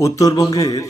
উত্তরবঙ্গের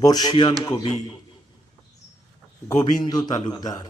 বর্ষিয়ান কবি গোবিন্দ তালুকদার।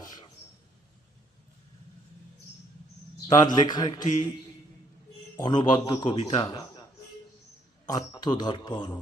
তার লেখা একটি অনবদ্য কবিতা, আত্মদর্পণ,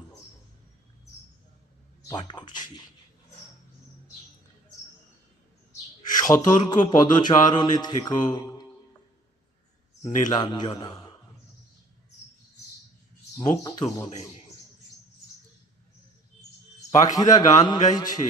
পাঠ করছি। সতর্ক পদচারণে থেকো, নীলাঞ্জনা। মুক্ত মনে পাখিরা গান গাইছে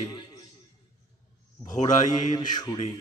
ভোরাইয়ের সুরে।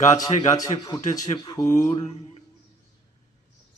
গাছে গাছে ফুটেছে ফুল,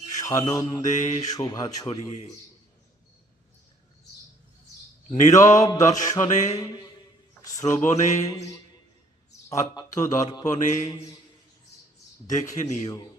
সানন্দে শোভা ছড়িয়ে। নীরব দর্শনে, শ্রবণে, আত্মদর্পণে দেখে নিও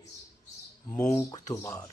মুখ তোমার।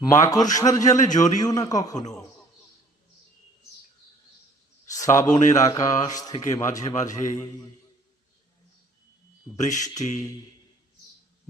মাকড়সার জালে জড়িও না কখনো। শ্রাবণের আকাশ থেকে মাঝে মাঝেই বৃষ্টি,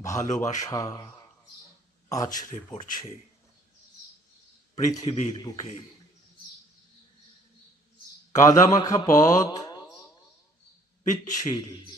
ভালোবাসা আছড়ে পড়ছে পৃথিবীর বুকে। কাদামাখা পথ পিচ্ছিল।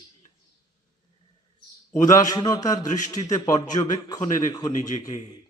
উদাসীনতার দৃষ্টিতে পর্যবেক্ষণে রেখো নিজেকে।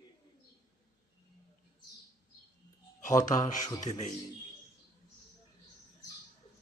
হতাশ হতে নেই।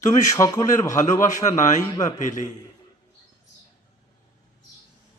তুমি সকলের ভালোবাসা নাই বা পেলে।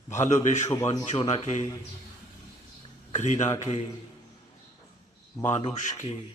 ভালোবেসো বঞ্চনাকে, ঘৃণাকে, মানুষকে।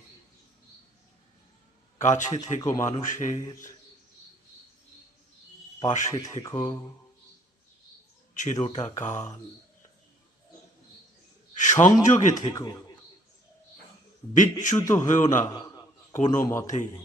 কাছে থেকো মানুষের, পাশে থেকো চিরটা কাল সংযোগে থেকো। বিচ্যুত হয়েও না কোনো মতে।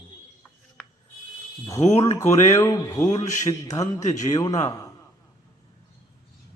ভুল করেও ভুল সিদ্ধান্তে যেও না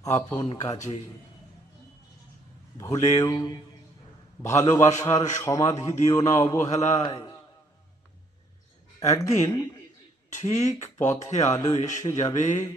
আপন কাজে। ভুলেও ভালোবাসার সমাধি দিও না অবহেলায়। একদিন ঠিক পথে আলো এসে যাবে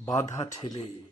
বাধা ঠেলে।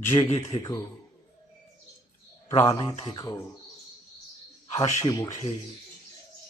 জেগে থেকো। প্রাণে থেকো। হাসি মুখে,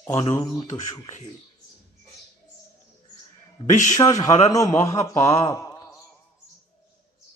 অনন্ত সুখে। বিশ্বাস হারানো মহা পাপ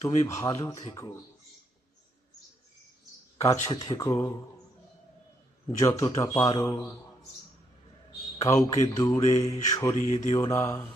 তুমি ভালো থেকো। কাছে থেকো যতটা পারো। কাউকে দূরে সরিয়ে দিও না।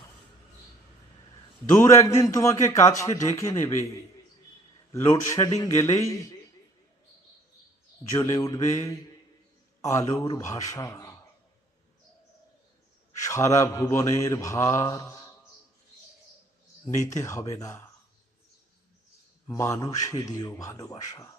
দূর একদিন তোমাকে কাছে ডেকে নেবে। লোডশেডিং গেলেই জ্বলে উঠবে আলোর ভাষা। সারা ভুবনের ভার নিতে হবে না। মানুষে দিও ভালোবাসা।